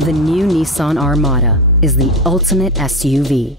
The new Nissan Armada is the ultimate SUV.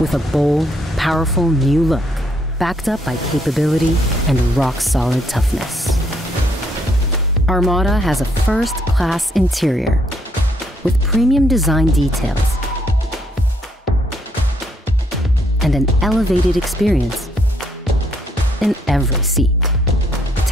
With a bold, powerful new look, backed up by capability and rock-solid toughness. Armada has a first-class interior with premium design details and an elevated experience in every seat.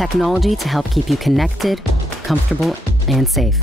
Technology to help keep you connected, comfortable, and safe.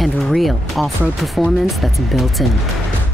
And real off-road performance that's built in.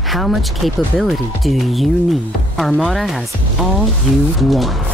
How much capability do you need? Armada has all you want.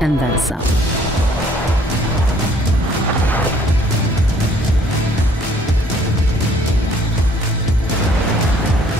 And then some.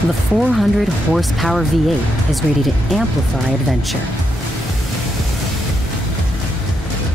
The 400 horsepower V8 is ready to amplify adventure.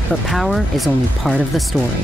But power is only part of the story.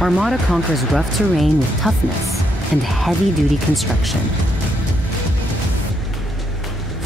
Armada conquers rough terrain with toughness and heavy duty construction.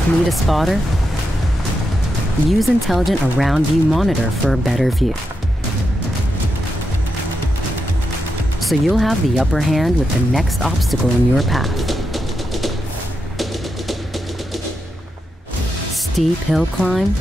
Need a spotter? Use Intelligent Around View Monitor for a better view. So you'll have the upper hand with the next obstacle in your path. Steep hill climb?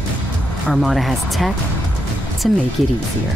Armada has tech to make it easier.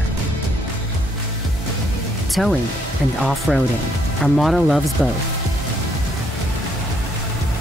Towing and off-roading. Armada loves both.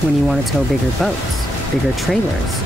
When you want to tow bigger boats, bigger trailers,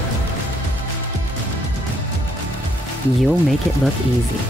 you'll make it look easy.